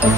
Voca,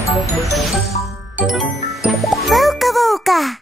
Voca.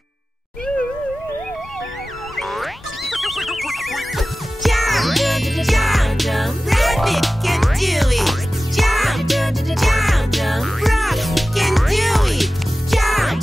Jump, jump, let me can do it. Jump, jump, frog can do it. Jump,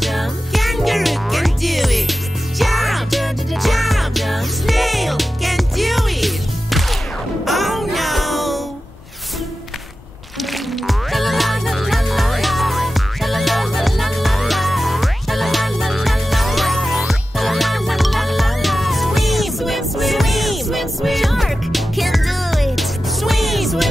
jump, kangaroo can do it. Jump, jump, snake.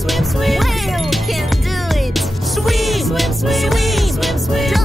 swim, swim. Well, can do it. Swim, swim, swim, swim, swim, swim.